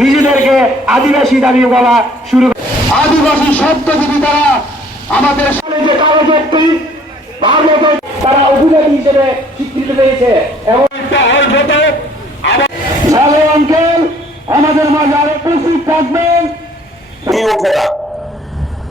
নিজেদেরকে আদিবাসী দাবি বলা শুরু আদিবাসী শব্দ যদি তারা আমাদের সামনে যে কাগজ একটি তারা অভিযোগ হিসেবে স্বীকৃতি পেয়েছে। এবং একটা আমাদের আমাদের মাঝে আরও উপস্থিত থাকবেন। নিয়ে ওঠে না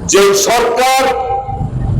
যে সরকার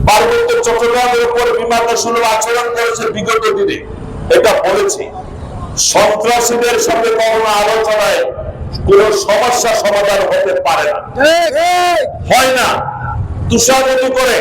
পার্বত্য চট্টগ্রামের উপর বিমানের সুলভ আচরণ করেছে বিগত দিনে এটা বলেছি সন্ত্রাসীদের কখনো আলোচনায় কোন সমস্যা সমাধান হতে পারে না। হয় না। তুষারমতি করে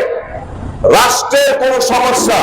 রাষ্ট্রের কোন সমস্যা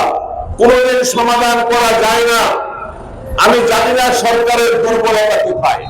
কোনদিন সমাধান করা যায় না। আমি জানি না সরকারের দুর্বলতা কোথায়।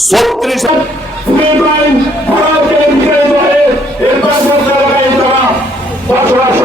ছত্রিশ ভারতের তারা বসবাস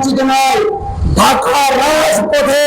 বাঞ্ছিত নয়, ঢাকা রাজপথে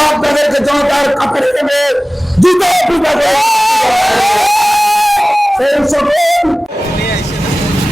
আপনাদেরকে জনতার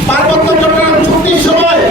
পার্বত্য চট্টগ্রাম ছুটির সময়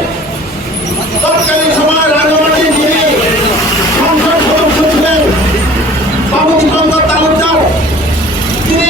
তৎকালীন তিনি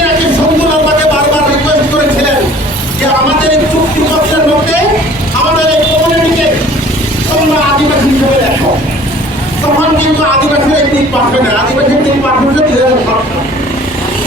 বারবার যে আমাদের এই চুক্তিপত্রের মধ্যে আমাদের এই কমিউনিটিকে তোমরা আদিবাসী হিসেবে দেখো তখন কিন্তু আদিবাসীরা এই দিক পাঠবে না। আদিবাসীর দিক পাঠবে দুই হাজার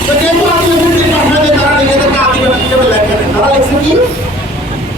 তো যেহেতু আদিবাসীর দিক পাঠবে তারা নিজেদেরকে আদিবাসী হিসেবে লেখে না। তারা লিখছে কি?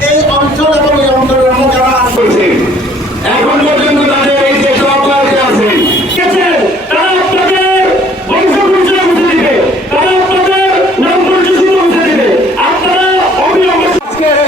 এই অঞ্চল এবং এই অঞ্চলের আমরা যারা করছে এখন পর্যন্ত তাদের এই যে সরকারে আছে।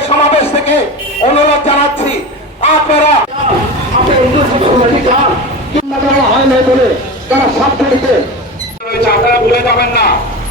সমাবেশ থেকে অনুরোধ জানাচ্ছি আপনারা আপনার হয় নাই বলে তারা স্বার্থ নিতে আপনারা ভুলে যাবেন না।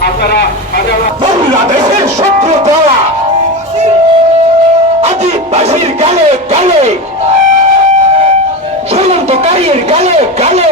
আপনারা বাংলাদেশের শত্রু দ্বারা আদিবাসীর গালে গালে ষড়যন্ত্রকারীর গালে গালে।